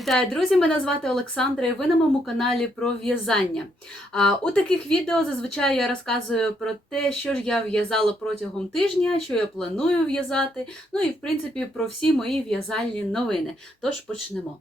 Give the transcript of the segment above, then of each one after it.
Вітаю, друзі! Мене звати Олександра, і ви на моєму каналі про в'язання. А, У таких відео зазвичай я розказую про те, що ж я в'язала протягом тижня, що я планую в'язати. Ну і в принципі про всі мої в'язальні новини. Тож почнемо.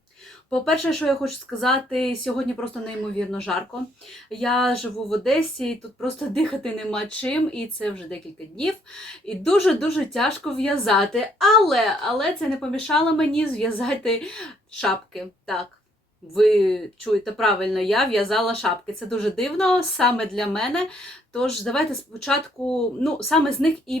По-перше, що я хочу сказати, сьогодні просто неймовірно жарко. Я живу в Одесі, і тут просто дихати нема чим, і це вже декілька днів. І дуже-дуже тяжко в'язати. Але, але це не помішало мені зв'язати шапки. Так. Ви чуєте правильно, я в'язала шапки. Це дуже дивно саме для мене. Тож давайте спочатку, ну саме з них і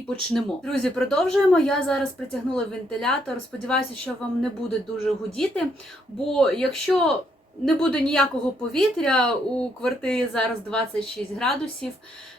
почнемо. Друзі, продовжуємо. Я зараз притягнула вентилятор. Сподіваюся, що вам не буде дуже гудіти. Бо якщо не буде ніякого повітря, у квартирі зараз 26 градусів,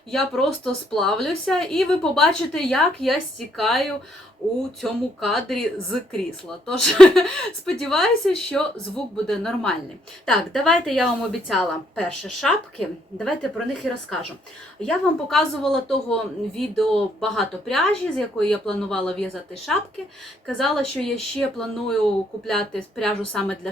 я просто сплавлюся, і ви побачите, як я стікаю у цьому кадрі з крісла. Тож сподіваюся, що звук буде нормальний. Так, давайте я вам обіцяла перші шапки. Давайте про них і розкажу. Я вам показувала того відео багато пряжі, з якої я планувала в'язати шапки. Казала, що я ще планую купляти пряжу саме для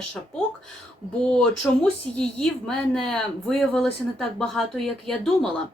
шапок, бо чомусь її в мене виявилося не так багато, як я думала.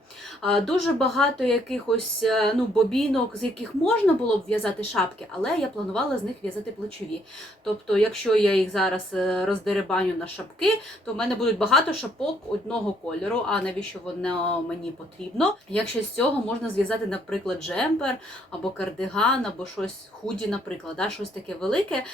Дуже багато якихось е, ну, бобінок, з яких можна було б в'язати шапки, але я планувала з них в'язати плечові. Тобто, якщо я їх зараз е, роздеребаню на шапки, то в мене будуть багато шапок одного кольору. А навіщо воно мені потрібно? Якщо з цього можна зв'язати, наприклад, джемпер або кардиган, або щось худі, наприклад, да, щось таке велике.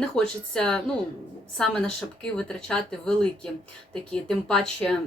Не хочеться ну, саме на шапки витрачати великі такі, тим паче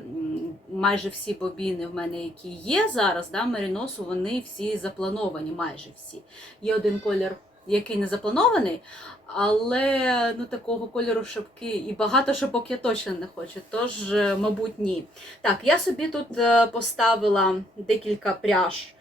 майже всі бобіни в мене, які є зараз, да, меріносу, вони всі заплановані, майже всі. Є один колір, який не запланований, але ну, такого кольору шапки і багато шапок я точно не хочу, тож, е, мабуть, ні. Так, я собі тут е, поставила декілька пряж.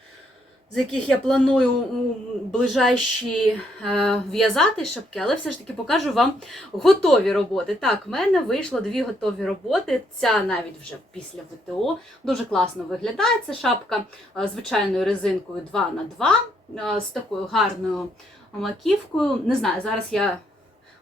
З яких я планую у ближайші е, в'язати шапки, але все ж таки покажу вам готові роботи. Так, в мене вийшло дві готові роботи. Ця навіть вже після ВТО. Дуже класно виглядає Це шапка е, звичайною резинкою 2 на 2 е, з такою гарною маківкою. Не знаю, зараз я.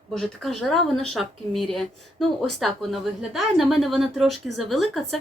Боже, така жара вона шапки міряє. Ну, ось так вона виглядає. На мене вона трошки завелика. Це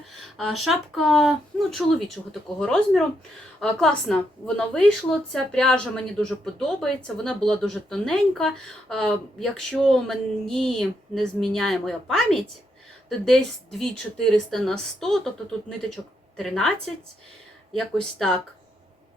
шапка ну, чоловічого такого розміру. А, класно воно вийшло. Ця пряжа мені дуже подобається. Вона була дуже тоненька. Якщо мені не зміняє моя пам'ять, то десь 2400 на 100, тобто тут ниточок 13, якось так.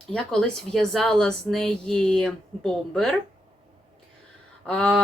Я колись в'язала з неї бомбер.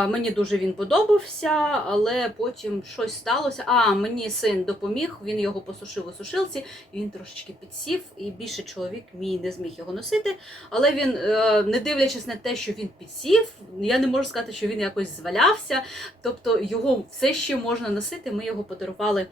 Мені дуже він подобався, але потім щось сталося. А, мені син допоміг, він його посушив у сушилці, він трошечки підсів, і більше чоловік мій не зміг його носити. Але він, е, не дивлячись на те, що він підсів, я не можу сказати, що він якось звалявся. Тобто його все ще можна носити. Ми його подарували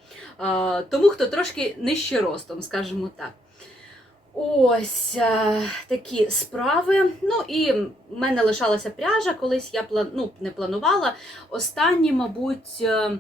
тому, хто трошки нижче ростом, скажімо так. Ось а, такі справи. Ну і в мене лишалася пряжа, колись я план... ну, не планувала. Останнє, мабуть, е, е,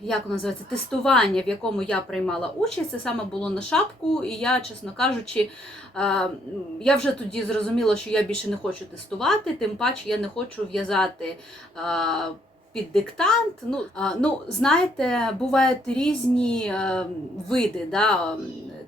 як називається, тестування, в якому я приймала участь, це саме було на шапку. І я, чесно кажучи, е, я вже тоді зрозуміла, що я більше не хочу тестувати, тим паче я не хочу в'язати. Е, під диктант. Ну, ну, знаєте, бувають різні е, види да,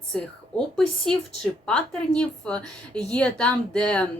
цих описів чи паттернів. Є там, де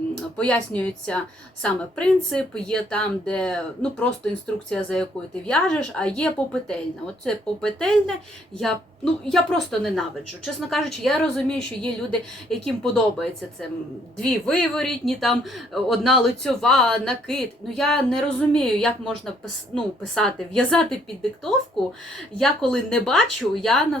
пояснюється саме принцип, є там, де ну, просто інструкція, за якою ти в'яжеш, а є попетельне. Оце попетельне я, ну, я просто ненавиджу. Чесно кажучи, я розумію, що є люди, яким подобається це дві виворітні, там одна лицьова, накид. Ну я не розумію, як можна ну, писати, в'язати під диктовку. Я коли не бачу, я на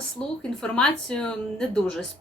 слух інформацію не дуже сприймаю,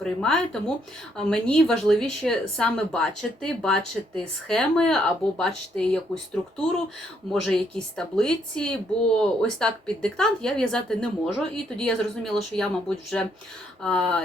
тому мені важливіше саме бачити, бачити схеми або бачити якусь структуру, може якісь таблиці, бо ось так під диктант я в'язати не можу. І тоді я зрозуміла, що я, мабуть, вже,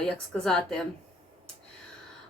як сказати,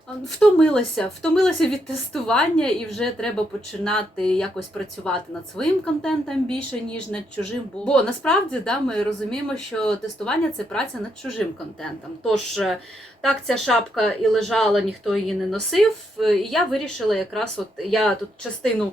Втомилася, втомилася від тестування, і вже треба починати якось працювати над своїм контентом більше, ніж над чужим. Бо, насправді да, ми розуміємо, що тестування це праця над чужим контентом. Тож е, так ця шапка і лежала, ніхто її не носив. е, І я вирішила якраз, от я тут частину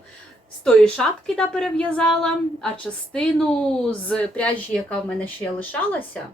з тої шапки да, перев'язала, а частину з пряжі, яка в мене ще лишалася.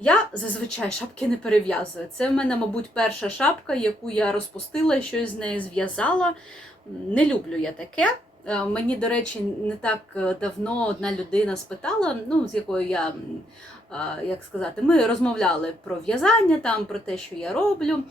Я зазвичай шапки не перев'язую. Це в мене, мабуть, перша шапка, яку я розпустила щось з нею зв'язала. Не люблю я таке. Е, Мені, до речі, не так е, давно одна людина спитала, ну, з якою я, як сказати, ми розмовляли про в'язання, там, про те, що я роблю.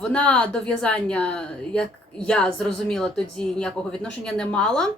Вона до в'язання, як я зрозуміла тоді, ніякого відношення не мала.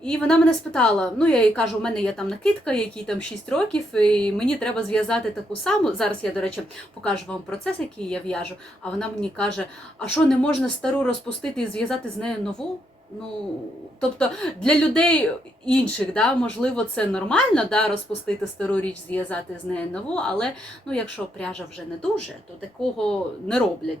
І вона мене спитала: ну я їй кажу, у мене є там накидка, якій там 6 років, і мені треба зв'язати таку саму. Зараз я, до речі, покажу вам процес, який я в'яжу. А вона мені каже: а що не можна стару розпустити і зв'язати з нею нову? Ну, тобто для людей інших, да, можливо, це нормально, да, розпустити стару річ, зв'язати з нею нову, але ну, якщо пряжа вже не дуже, то такого не роблять.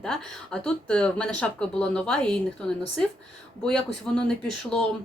Да? А тут е, в мене шапка була нова, її ніхто не носив, бо якось воно не пішло.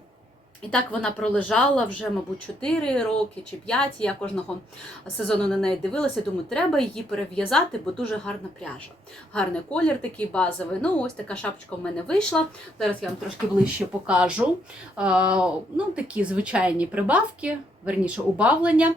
І так вона пролежала вже, мабуть, 4 роки чи 5. Я кожного сезону на неї дивилася. Думаю, треба її перев'язати, бо дуже гарна пряжа. Гарний колір такий базовий. Ну, ось така шапочка в мене вийшла. Зараз я вам трошки ближче покажу. Ну, такі звичайні прибавки, верніше, убавлення.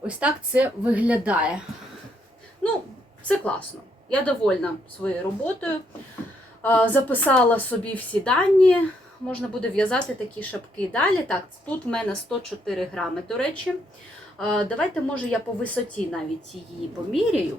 Ось так це виглядає. Ну, все класно. Я довольна своєю роботою. Записала собі всі дані. Можна буде в'язати такі шапки далі. Так, тут в мене 104 грами, до речі. Давайте, може, я по висоті навіть її поміряю,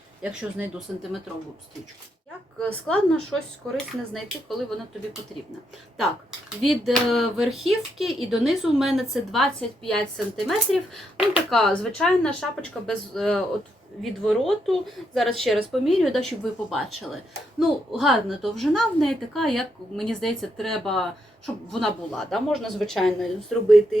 якщо знайду сантиметрову стрічку. Як е, складно щось корисне знайти, коли воно тобі потрібно. Так, від е, верхівки і донизу в мене це 25 сантиметрів. Ну, така звичайна шапочка без е, от, відвороту. Зараз ще раз помірюю, да, щоб ви побачили. Ну, гарна довжина в неї така, як мені здається, треба, щоб вона була. Да? Можна, звичайно, зробити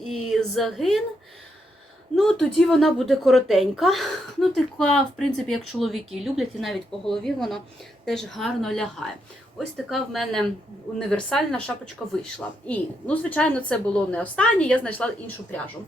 і загин. Ну, тоді вона буде коротенька. Ну, така, в принципі, як чоловіки люблять, і навіть по голові воно теж гарно лягає. Ось така в мене універсальна шапочка вийшла. І, ну, звичайно, це було не останнє, я знайшла іншу пряжу.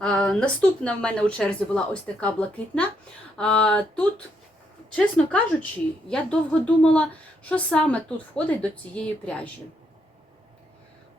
Наступна в мене у черзі була ось така блакитна. Тут, чесно кажучи, я довго думала, що саме тут входить до цієї пряжі.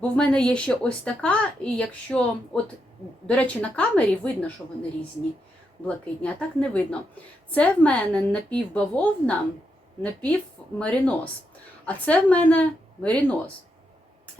Бо в мене є ще ось така, і якщо, от, до речі, на камері видно, що вони різні блакитні, а так не видно. Це в мене напівбавовна, напівмерінос. А це в мене мерінос.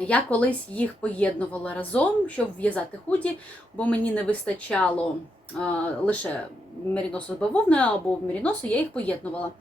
Я колись їх поєднувала разом, щоб в'язати худі, бо мені не вистачало а, лише меріносу з бавовною або меріносу, я їх поєднувала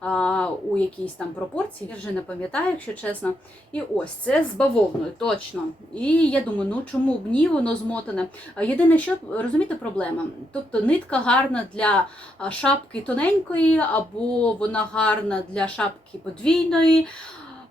а, у якійсь там пропорції. Я вже не пам'ятаю, якщо чесно. І ось це з бавовною, точно. І я думаю, ну чому б ні, воно змотане. Єдине, що розумієте, проблема. Тобто нитка гарна для шапки тоненької, або вона гарна для шапки подвійної.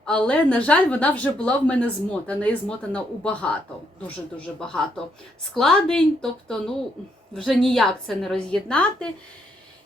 Але, на жаль, вона вже була в мене змотана і змотана у багато, дуже-дуже багато складень. Тобто, ну, вже ніяк це не роз'єднати.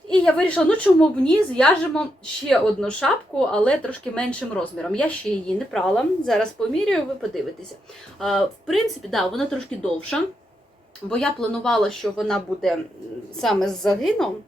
І я вирішила, ну чому б ні, зв'яжемо ще одну шапку, але трошки меншим розміром. Я ще її не прала. Зараз поміряю, ви подивитеся. В принципі, да, вона трошки довша, бо я планувала, що вона буде саме з загином.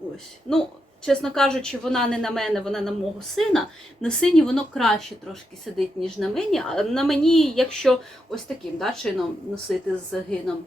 Ось. Ну, чесно кажучи, вона не на мене, вона на мого сина. На сині воно краще трошки сидить, ніж на мені. А на мені, якщо ось таким да, чином носити з загином.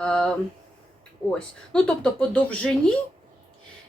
Е, ось. Ну, тобто, по довжині,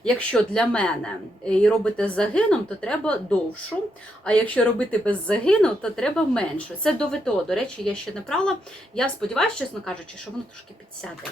якщо для мене і робити з загином, то треба довшу. А якщо робити без загину, то треба меншу. Це до ВТО. До речі, я ще не прала. Я сподіваюся, чесно кажучи, що воно трошки підсяде.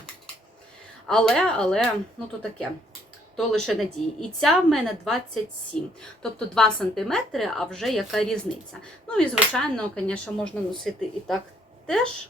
Але, але, ну то таке. То лише надії. І ця в мене 27, тобто 2 см, а вже яка різниця. Ну і, звичайно, звісно, можна носити і так теж.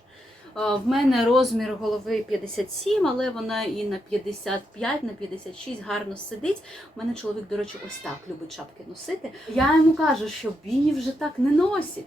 В мене розмір голови 57, але вона і на 55, на 56 гарно сидить. У мене чоловік, до речі, ось так любить шапки носити. Я йому кажу, що біні вже так не носять.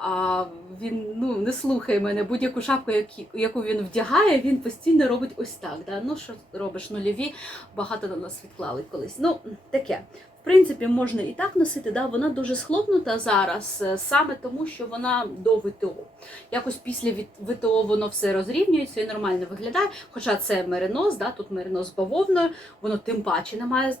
А він ну, не слухає мене. Будь-яку шапку, яку він вдягає, він постійно робить ось так. Да? Ну, що робиш нульові, багато на нас відклали колись. Ну, таке. В принципі, можна і так носити, да? вона дуже схлопнута зараз, е, саме тому, що вона до ВТО. Якось після ВТО воно все розрівнюється і нормально виглядає. Хоча це меринос, да? тут меринос бавовною, воно тим паче не має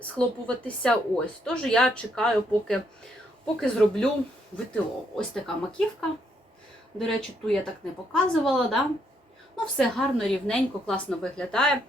схлопуватися. Ось. Тож я чекаю, поки поки зроблю ВТО. Ось така маківка. До речі, ту я так не показувала, да? Ну, все гарно, рівненько, класно виглядає.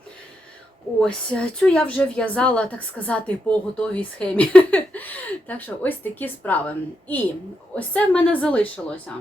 Ось, цю я вже в'язала, так сказати, по готовій схемі. так що ось такі справи. І ось це в мене залишилося.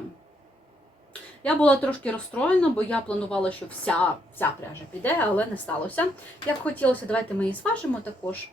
Я була трошки розстроєна, бо я планувала, що вся, вся пряжа піде, але не сталося. Як хотілося, давайте ми її зважимо також.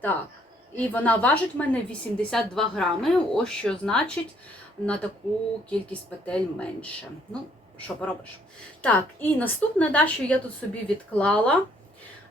Так. І вона важить в мене 82 грами. Ось що значить на таку кількість петель менше. Ну, що поробиш? Так, і наступне, да, що я тут собі відклала,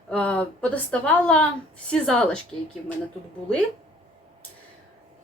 е, подоставала всі залишки, які в мене тут були.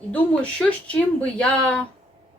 І думаю, що з чим би я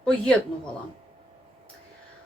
поєднувала.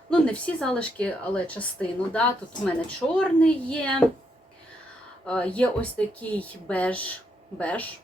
Ну, не всі залишки, але частину. Да? Тут в мене чорний є. Е, Є ось такий беж. беж.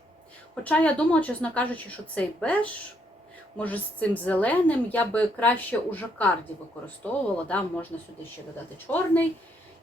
Хоча я думала, чесно кажучи, що цей беж, може, з цим зеленим, я би краще у жакарді використовувала. Да? Можна сюди ще додати чорний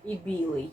і білий.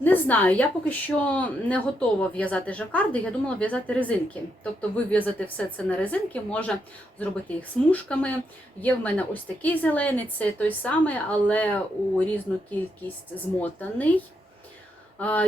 Не знаю, я поки що не готова в'язати жакарди, я думала в'язати резинки. Тобто вив'язати все це на резинки, може зробити їх смужками. Є в мене ось такий зелений, це той самий, але у різну кількість змотаний.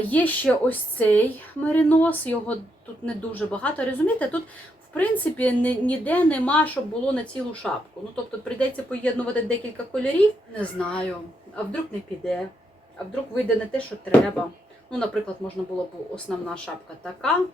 Є ще ось цей меринос, його тут не дуже багато. Розумієте, тут, в принципі, ніде нема, щоб було на цілу шапку. Ну, тобто прийдеться поєднувати декілька кольорів. Не знаю, а вдруг не піде, а вдруг вийде не те, що треба. Ну, наприклад, можна було б основна шапка така,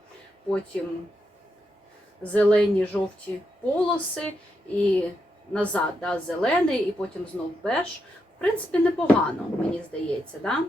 потім зелені жовті полоси і назад да, зелений, і потім знов беж. В принципі, непогано, мені здається. Да?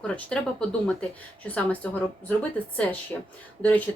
Коротше, треба подумати, що саме з цього роб- зробити. Це ще, до речі,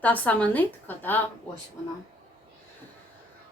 та сама нитка, да, ось вона.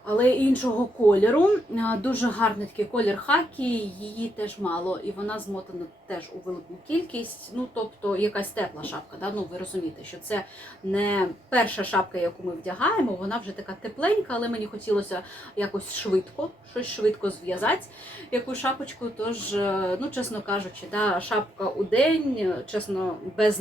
Але іншого кольору. Дуже гарний такий колір хакі, її теж мало, і вона змотана теж у велику кількість. Ну, тобто якась тепла шапка. Да? Ну, ви розумієте, що це не перша шапка, яку ми вдягаємо, вона вже така тепленька, але мені хотілося якось швидко, щось швидко зв'язати, яку шапочку. Тож, е, ну, чесно кажучи, да, шапка у день, е, чесно, без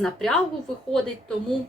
напрягу виходить, тому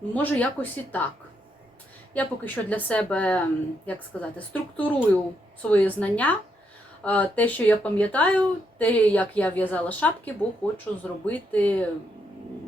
може якось і так. Я поки що для себе, як сказати, структурую свої знання, е, те, що я пам'ятаю, те, як я в'язала шапки, бо хочу зробити.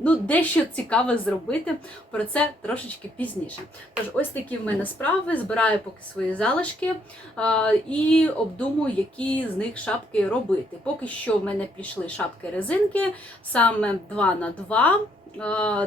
Ну, дещо цікаве зробити, про це трошечки пізніше. Тож, ось такі в мене справи. Збираю поки свої залишки і обдумую, які з них шапки робити. Поки що в мене пішли шапки-резинки, саме 2 на 2.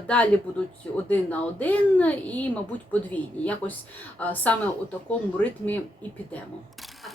Далі будуть один на один і, мабуть, подвійні. Якось саме у такому ритмі і підемо.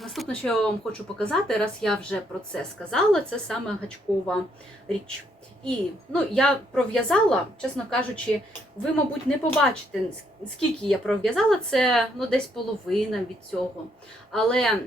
Наступне, що я вам хочу показати, раз я вже про це сказала, це саме гачкова річ. І ну, я пров'язала, чесно кажучи, ви, мабуть, не побачите, скільки я пров'язала, це ну, десь половина від цього. Але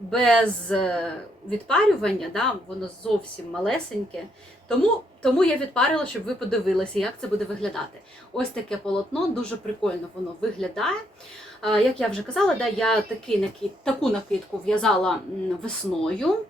без е, відпарювання, да, воно зовсім малесеньке. Тому, тому я відпарила, щоб ви подивилися, як це буде виглядати. Ось таке полотно, дуже прикольно воно виглядає. Як я вже казала, да, я такий накид, таку накидку в'язала весною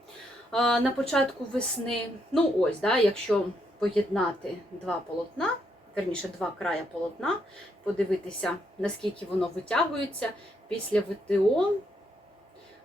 на початку весни. Ну ось, да, якщо поєднати два полотна, верніше два края полотна, подивитися, наскільки воно витягується після ВТО,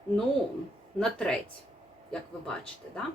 ну, на треть, як ви бачите. Да?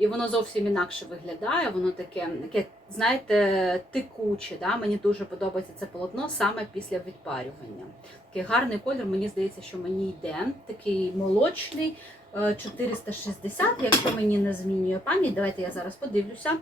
І воно зовсім інакше виглядає, воно таке, таке знаєте, текуче. Да? Мені дуже подобається це полотно саме після відпарювання. Такий гарний колір, мені здається, що мені йде. Такий молочний, е, 460, якщо мені не змінює пам'ять. Давайте я зараз подивлюся.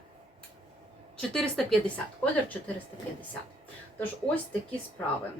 450, колір 450. Тож ось такі справи.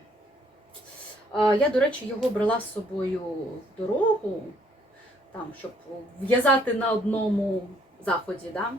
Е, Я, до речі, його брала з собою в дорогу, там, щоб в'язати на одному заході. Да?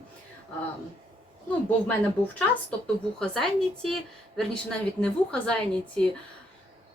Ну, бо в мене був час, тобто вуха зайняті, верніше, навіть не вуха зайняті,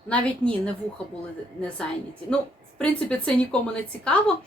навіть ні, не вуха були не зайняті. Ну, в принципі, це нікому не цікаво.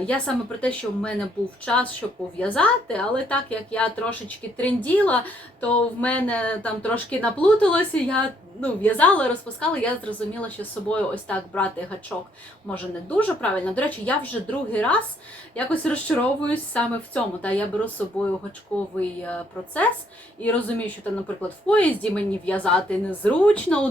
Я саме про те, що в мене був час, щоб пов'язати, але так як я трошечки тренділа, то в мене там трошки наплуталося, я ну, в'язала, розпускала, я зрозуміла, що з собою ось так брати гачок може не дуже правильно. До речі, я вже другий раз якось розчаровуюсь саме в цьому. Та я беру з собою гачковий е, процес і розумію, що там, наприклад, в поїзді мені в'язати незручно, у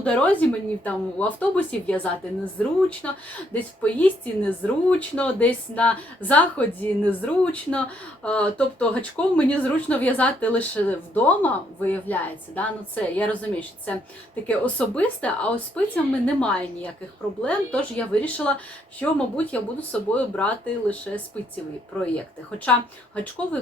дорозі мені там у автобусі в'язати незручно, десь поїздці незручно, десь на заході незручно. Е, Тобто гачком мені зручно в'язати лише вдома, виявляється. Да? Ну, це, я розумію, що це таке особисте, а ось спицями немає ніяких проблем. Тож я вирішила, що, мабуть, я буду з собою брати лише спицеві проєкти. Хоча гачковий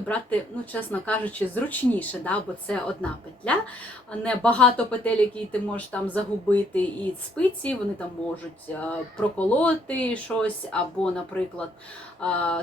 брати, ну чесно кажучи, зручніше, да? бо це одна петля, а не багато петель, які ти можеш там загубити. І спиці вони там можуть е, щось, або, наприклад,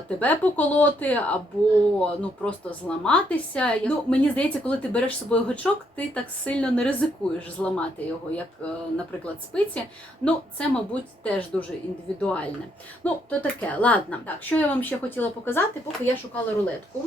тебе поколоти, або ну просто зламатися. Ну, мені здається, коли ти береш з собою гачок, ти так сильно не ризикуєш зламати його, як, е, наприклад, спиці. Ну, це, мабуть, теж дуже індивідуальне. Ну, то таке, ладно. Так, що я вам ще хотіла показати, поки я шукала рулетку.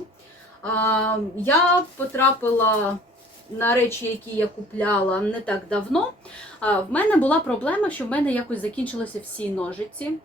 А, я потрапила. На речі, які я купляла не так давно, в мене була проблема, що в мене якось закінчилися всі ножиці.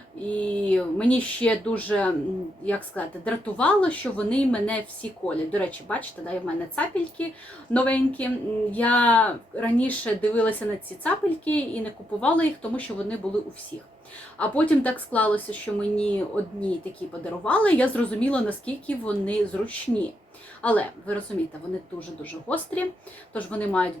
І мені ще дуже, як сказати, дратувало, що вони мене всі колять. До речі, бачите, да, в мене цапельки новенькі. Я раніше дивилася на ці цапельки і не купувала їх, тому що вони були у всіх. А потім так склалося, що мені одні такі подарували. Я зрозуміла, наскільки вони зручні. Але ви розумієте, вони дуже-дуже гострі, тож вони мають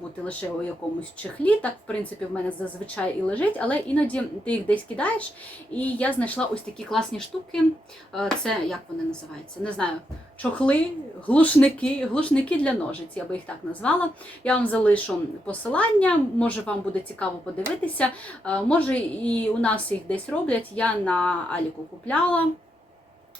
бути лише у якомусь чехлі. Так, в принципі, в мене зазвичай і лежить, але іноді ти їх десь кидаєш. І я знайшла ось такі класні штуки. Е, Це як вони називаються? Не знаю, чохли, глушники, глушники для ножиць, я би їх так назвала. Я вам залишу посилання, може вам буде цікаво подивитися. Е, Може, і у нас їх десь роблять. Я на Аліку купляла.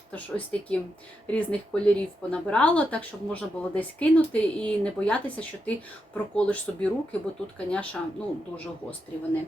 Тож ось такі різних кольорів понабирала, так щоб можна було десь кинути і не боятися, що ти проколиш собі руки, бо тут, звісно, ну, дуже гострі вони.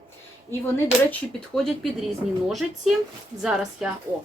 І вони, до речі, підходять під різні ножиці. Зараз я о,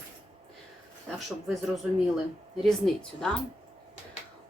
так, щоб ви зрозуміли різницю. Да?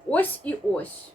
Ось і ось.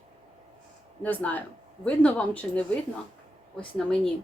Не знаю, видно вам чи не видно. Ось на мені.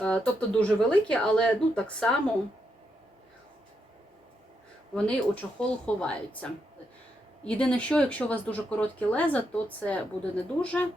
Е, Тобто дуже великі, але ну, так само вони у чохол ховаються. Єдине, що, якщо у вас дуже короткі леза, то це буде не дуже.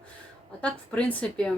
А так, в принципі,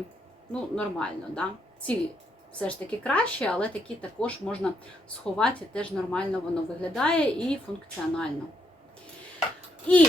ну, нормально. Да? Ці все ж таки краще, але такі також можна сховати, теж нормально воно виглядає і функціонально. І,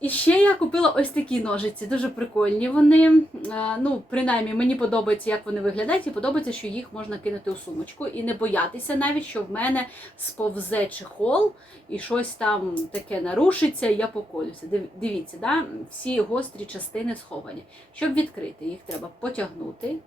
і ще я купила ось такі ножиці, дуже прикольні вони. Е, Ну, принаймні, мені подобається, як вони виглядають, і подобається, що їх можна кинути у сумочку і не боятися навіть, що в мене сповзе чехол і щось там таке нарушиться, і я поколюся. Дивіться, да? всі гострі частини сховані. Щоб відкрити, їх треба потягнути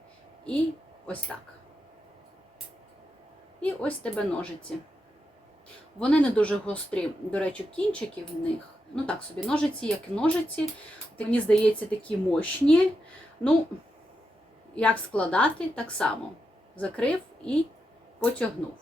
і ось так. І ось тебе ножиці. Вони не дуже гострі, до речі, кінчики в них. Ну так собі, ножиці, як ножиці. Мені здається, такі мощні. Ну, як складати, так само. Закрив і потягнув.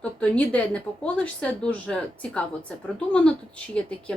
Тобто ніде не поколишся, дуже цікаво це продумано. Тут ще є такі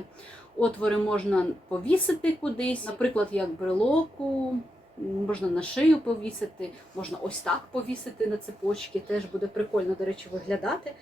отвори, можна повісити кудись, наприклад, як брелоку, можна на шию повісити, можна ось так повісити на цепочки. Теж буде прикольно, до речі, виглядати.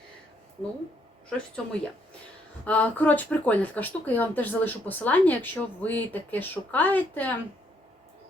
Ну, щось в цьому є. Коротше, прикольна така штука, я вам теж залишу посилання, якщо ви таке шукаєте.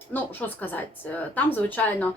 Ну, що сказати, е, там, звичайно,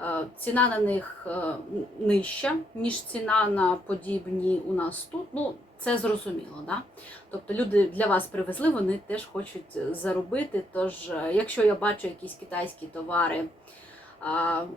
е, ціна на них е, нижча, ніж ціна на подібні у нас тут. Ну, це зрозуміло, да? Тобто люди для вас привезли, вони теж хочуть заробити. Тож, якщо я бачу якісь китайські товари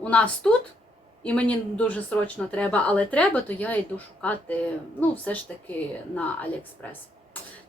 у нас тут, і мені дуже срочно треба, але треба, то я йду шукати, ну, все ж таки на Аліекспрес.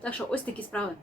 Так що ось такі справи.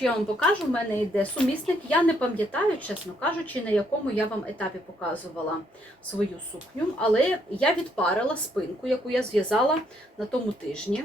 Що я вам покажу, в мене йде сумісник. Я не пам'ятаю, чесно кажучи, на якому я вам етапі показувала свою сукню, але я відпарила спинку, яку я зв'язала на тому тижні.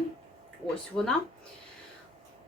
Ось вона.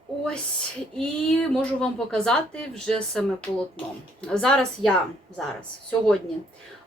Ось, і можу вам показати вже саме полотно. Зараз я, зараз, сьогодні,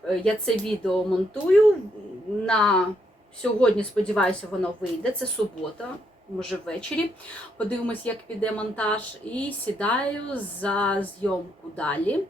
е, я це відео монтую. На сьогодні, сподіваюся, воно вийде. Це субота, може ввечері. Подивимось, як піде монтаж. І сідаю за зйомку далі.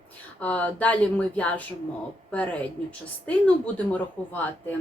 Далі ми в'яжемо передню частину, будемо рахувати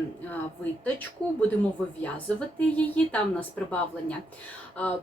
виточку, будемо вив'язувати її. Там у нас прибавлення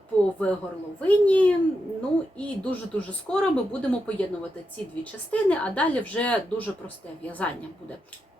по вигорловині. Ну і дуже-дуже скоро ми будемо поєднувати ці дві частини, а далі вже дуже просте в'язання буде.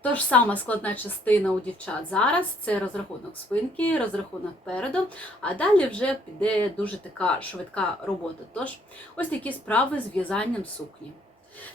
Тож сама складна частина у дівчат зараз це розрахунок спинки, розрахунок переду, а далі вже піде дуже така швидка робота. Тож ось такі справи з в'язанням сукні.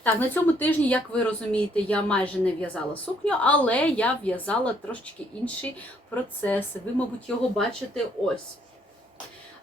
Так, на цьому тижні, як ви розумієте, я майже не в'язала сукню, але я в'язала трошечки інші процеси. Ви, мабуть, його бачите ось.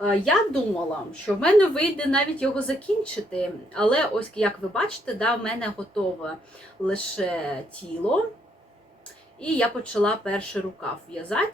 Е, Я думала, що в мене вийде навіть його закінчити, але ось як ви бачите, да, в мене готове лише тіло. І я почала перший рукав в'язати.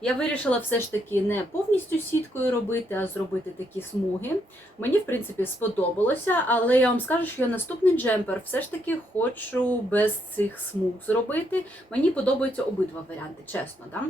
Я вирішила все ж таки не повністю сіткою робити, а зробити такі смуги. Мені, в принципі, сподобалося, але я вам скажу, що я наступний джемпер все ж таки хочу без цих смуг зробити. Мені подобаються обидва варіанти, чесно. Да?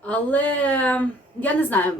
Але я не знаю,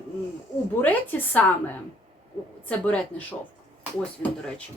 у буреті саме, це буретний шовк, ось він, до речі.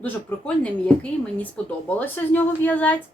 Дуже прикольний, м'який, мені сподобалося з нього в'язати,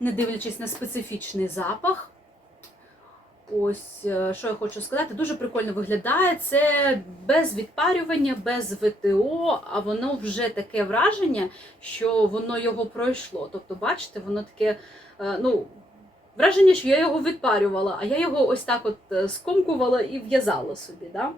не дивлячись на специфічний запах. Ось, е, що я хочу сказати, дуже прикольно виглядає. Це без відпарювання, без ВТО, а воно вже таке враження, що воно його пройшло. Тобто, бачите, воно таке, е, ну, враження, що я його відпарювала, а я його ось так от е, скомкувала і в'язала собі. Да?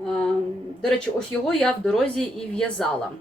Е, До речі, ось його я в дорозі і в'язала.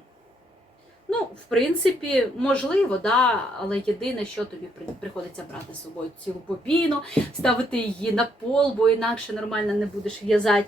Ну, в принципі, можливо, да, але єдине, що тобі приходиться брати з собою цілу бобіну, ставити її на пол, бо інакше нормально не будеш в'язати.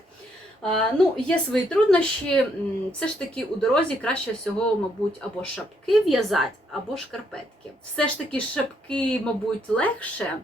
Ну, є свої труднощі. Все ж таки у дорозі краще всього, мабуть, або шапки в'язати, або шкарпетки. Все ж таки, шапки, мабуть, легше,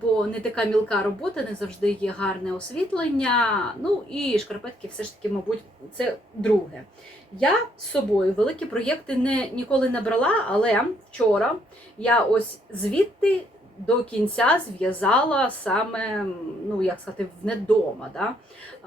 бо не така мілка робота, не завжди є гарне освітлення. Ну і шкарпетки, все ж таки, мабуть, це друге. Я з собою великі проєкти не, ніколи не брала, але вчора я ось звідти до кінця зв'язала саме, ну як сказати, вдома. Да?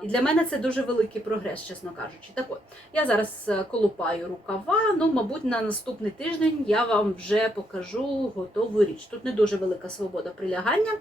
І для мене це дуже великий прогрес, чесно кажучи. Так от, я зараз е, колупаю рукава. Ну, мабуть, на наступний тиждень я вам вже покажу готову річ. Тут не дуже велика свобода прилягання.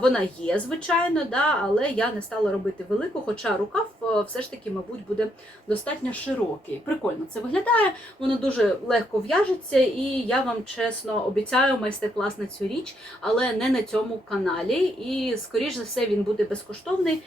Вона є, звичайно, да, але я не стала робити велику, хоча рукав е, все ж таки, мабуть, буде достатньо широкий. Прикольно це виглядає, воно дуже легко в'яжеться, і я вам чесно обіцяю майстер-клас на цю річ, але не на цьому каналі. І, скоріш за все, він буде безкоштовний,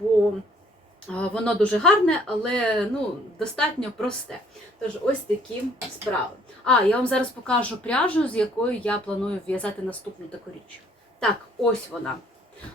бо воно дуже гарне, але ну, достатньо просте. Тож ось такі справи. А, я вам зараз покажу пряжу, з якою я планую в'язати наступну таку річ. Так, ось вона.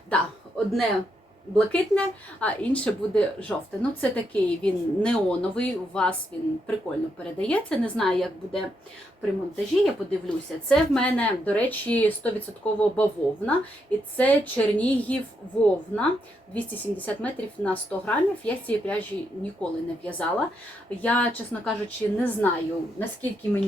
Да, одне блакитне, а інше буде жовте. Ну, це такий він неоновий, у вас він прикольно передається. Не знаю, як буде при монтажі, я подивлюся. Це в мене, до речі, 100% бавовна, і це Чернігів вовна 270 метрів на 100 грамів. Я цієї пряжі ніколи не в'язала. Я, чесно кажучи, не знаю, наскільки мені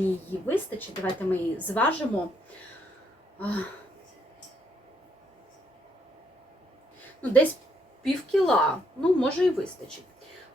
її вистачить. Давайте ми її зважимо. Ну, десь пів кіла, ну, може і вистачить.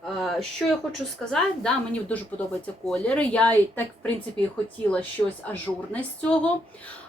Е, Що я хочу сказати, да, мені дуже подобається колір. Я і так, в принципі, хотіла щось ажурне з цього.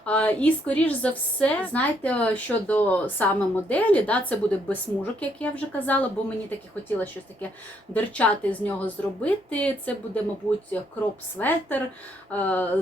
Е, І, скоріш за все, знаєте, щодо саме моделі, да, це буде без смужок, як я вже казала, бо мені таки хотіла щось таке дерчати з нього зробити. Це буде, мабуть, кроп-светер е,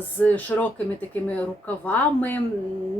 з широкими такими рукавами.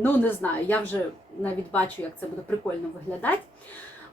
Ну, не знаю, я вже навіть бачу, як це буде прикольно виглядати.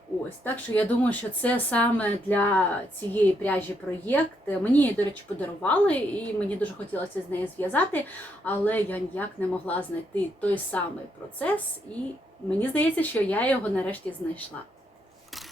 Ось, так що я думаю, що це саме для цієї пряжі проєкт. Мені її, до речі, подарували, і мені дуже хотілося з нею зв'язати, але я ніяк не могла знайти той самий процес, і мені здається, що я його нарешті знайшла.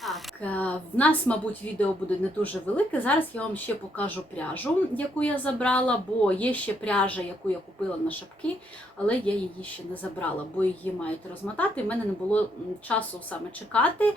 Так, е, в нас, мабуть, відео буде не дуже велике. Зараз я вам ще покажу пряжу, яку я забрала, бо є ще пряжа, яку я купила на шапки, але я її ще не забрала, бо її мають розмотати. У мене не було часу саме чекати.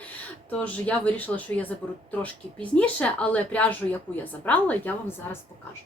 Тож я вирішила, що я заберу трошки пізніше, але пряжу, яку я забрала, я вам зараз покажу.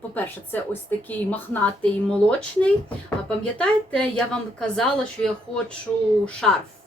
По-перше, це ось такий мохнатий молочний. Пам'ятаєте, я вам казала, що я хочу шарф.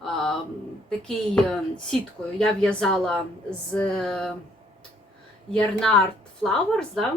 А, такий е, сіткою. Я в'язала з Yarnart Flowers, да?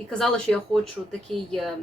і казала, що я хочу такий е,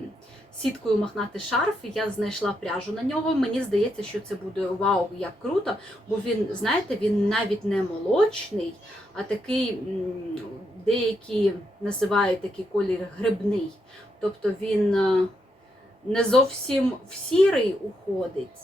сіткою махнати шарф. Я знайшла пряжу на нього. Мені здається, що це буде вау, як круто, бо він, знаєте, він навіть не молочний, а такий, деякі називають такий колір грибний. Тобто він е, не зовсім в сірий уходить.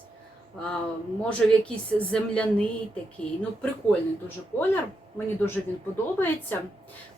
Може в якийсь земляний такий. Ну, прикольний дуже колір. Мені дуже він подобається.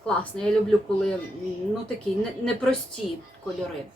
Класно. Я люблю, коли ну, такі не- непрості кольори.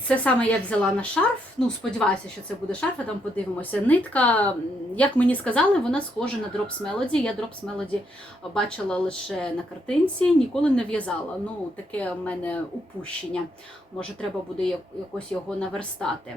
Це саме я взяла на шарф. Ну, сподіваюся, що це буде шарф, а там подивимося. Нитка, як мені сказали, вона схожа на Drops Melody. Я Drops Melody бачила лише на картинці, ніколи не в'язала. Ну, таке в мене упущення. Може, треба буде якось його наверстати.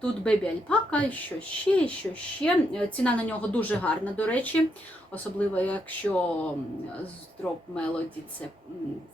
Тут бебі альпака, що ще, що ще. Ціна на нього дуже гарна, до речі. Особливо, якщо з Drop Melody це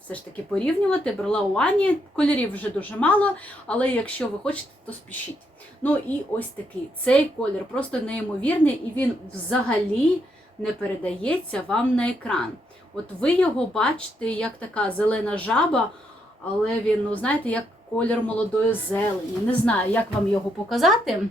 все ж таки порівнювати. Брала у Ані, кольорів вже дуже мало, але якщо ви хочете, то спішіть. Ну і ось такий. Цей колір просто неймовірний, і він взагалі не передається вам на екран. От ви його бачите як така зелена жаба, але він, ну знаєте, як колір молодої зелені. Не знаю, як вам його показати.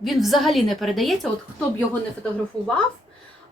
Він взагалі не передається. От хто б його не фотографував,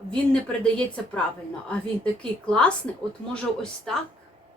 він не передається правильно. А він такий класний, от може ось так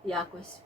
якось.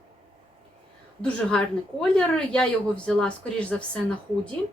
Дуже гарний колір. Я його взяла, скоріш за все, на худі.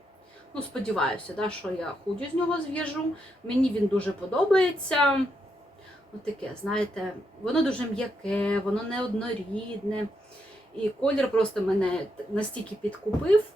Ну, сподіваюся, да, що я худі з нього зв'яжу. Мені він дуже подобається. Ось таке, знаєте, воно дуже м'яке, воно неоднорідне. І колір просто мене настільки підкупив.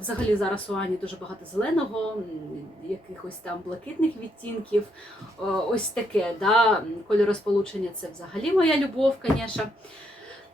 Взагалі зараз у Ані дуже багато зеленого, якихось там блакитних відтінків. Ось таке, да, кольоросполучення це взагалі моя любов, звісно.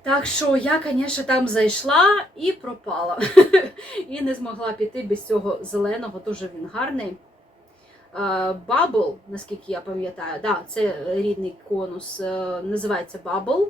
Так що я, звісно, там зайшла і пропала. і не змогла піти без цього зеленого, дуже він гарний. Бабл, наскільки я пам'ятаю, да, це рідний конус, е, називається Bubble.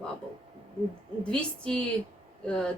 Bubble. 200, е,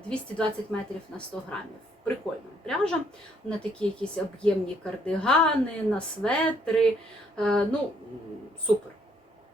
220 метрів на 100 грамів. Прикольна пряжа. На такі якісь об'ємні кардигани, на светри. Е, Ну, супер.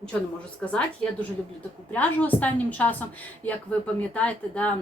Нічого не можу сказати. Я дуже люблю таку пряжу останнім часом. Як ви пам'ятаєте, да,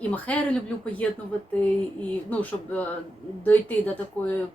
і махери люблю поєднувати, і, ну, щоб е, дойти до такої е,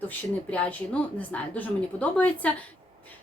товщини пряжі. Ну, не знаю, дуже мені подобається.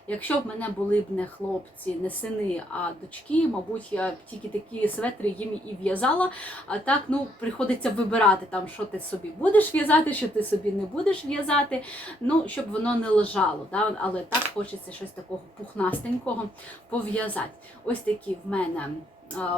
Якщо в мене були б не хлопці, не сини, а дочки, мабуть, я б тільки такі светри їм і в'язала. А так, ну, приходиться вибирати там, що ти собі будеш в'язати, що ти собі не будеш в'язати. Ну, щоб воно не лежало. Да? Але так хочеться щось такого пухнастенького пов'язати. Ось такі в мене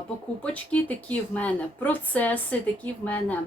покупочки, такі в мене процеси, такі в мене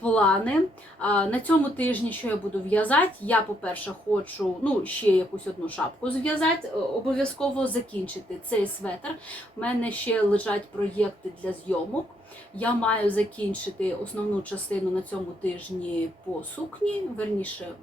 плани. На цьому тижні, що я буду в'язати, я, по-перше, хочу ну, ще якусь одну шапку зв'язати, е, обов'язково закінчити цей светр. У мене ще лежать проєкти для зйомок. Я маю закінчити основну частину на цьому тижні по сукні. Верніше,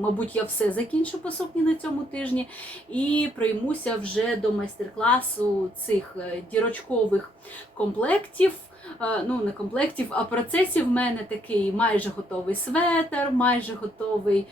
мабуть, я все закінчу по сукні на цьому тижні. І приймуся вже до майстер-класу цих е, дірочкових комплектів. Е, Ну, не комплектів, а процесів в мене такий майже готовий светр, майже готовий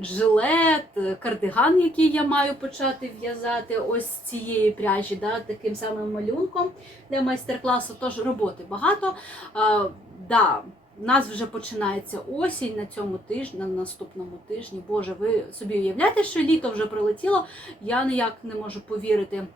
жилет, е, кардиган, який я маю почати в'язати ось цієї пряжі, да, таким самим малюнком для майстер-класу. Тож роботи багато. Е, да, у нас вже починається осінь на цьому тижні, на наступному тижні. Боже, ви собі уявляєте, що літо вже прилетіло? Я ніяк не можу повірити.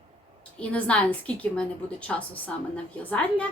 І не знаю, наскільки в мене буде часу саме на в'язання,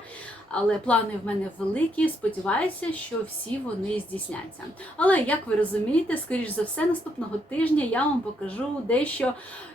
але плани в мене великі. Сподіваюся, що всі вони здійсняться. Але як ви розумієте, скоріш за все, наступного тижня я вам покажу дещо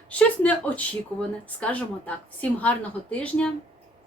щось неочікуване, скажімо так. Всім гарного тижня,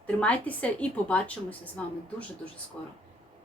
тримайтеся і побачимося з вами дуже дуже скоро.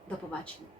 До побачення.